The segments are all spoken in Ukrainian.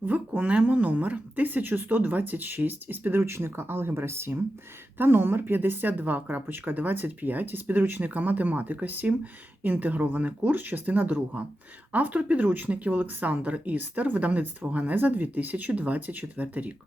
Виконуємо номер 1126 із підручника Алгебра 7 та номер 52.25 із підручника Математика 7, інтегрований курс, частина 2. Автор підручників Олександр Істер, видавництво Ганеза 2024 рік.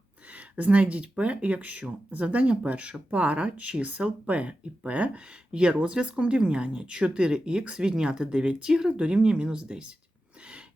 Знайдіть П, якщо завдання перше. Пара чисел П і П є розв'язком рівняння 4х відняти 9 тігрів дорівнює мінус 10.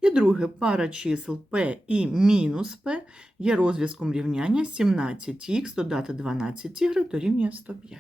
І друге, пара чисел P і мінус P є розв'язком рівняння 17х додати 12 тігрів дорівнює 105.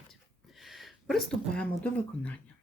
Приступаємо до виконання.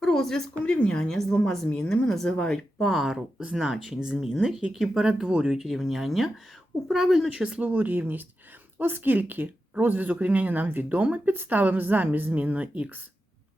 Розв'язком рівняння з двома змінними називають пару значень змінних, які перетворюють рівняння у правильну числову рівність. Оскільки розв'язок рівняння нам відомий, підставимо замість змінної х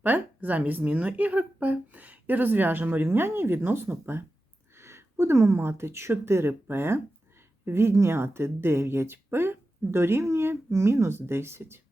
p замість змінної y p і розв'яжемо рівняння відносно p. Будемо мати 4p відняти 9p дорівнює мінус 10.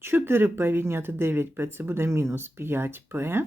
4p відняти 9p це буде мінус 5p.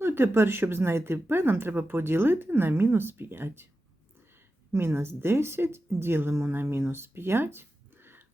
Ну і тепер, щоб знайти p, нам треба поділити на мінус 5. Мінус 10 ділимо на мінус 5.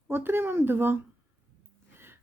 Отримаємо 2.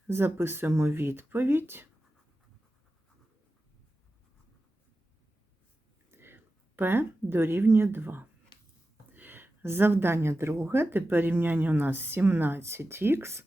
Записуємо відповідь. P дорівнює 2. Завдання друге. Тепер рівняння у нас 17х.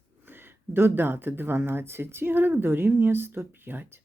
Додати 12y дорівнює 105.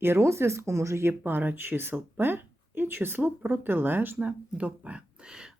І розв'язком уже є пара чисел P і число протилежне до P.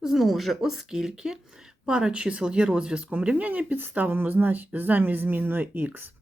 Знову ж, оскільки пара чисел є розв'язком рівняння, підставимо замість змінної х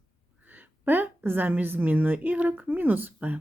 P замість змінної y мінус P.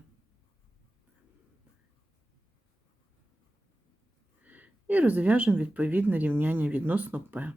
І розв'яжемо відповідне рівняння відносно P.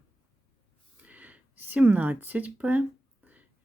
17P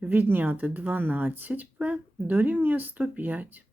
відняти 12P дорівнює 105.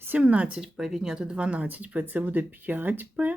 17P відняти 12P це буде 5P.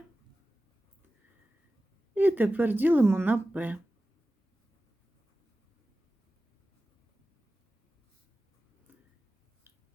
І тепер ділимо на P.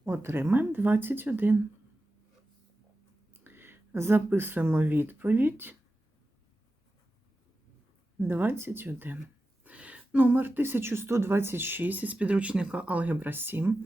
Отримаємо 21. Записуємо відповідь. 21. Номер 1126 із підручника Алгебра 7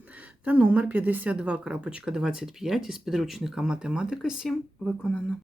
та номер 52.25 із підручника Математика 7 виконано.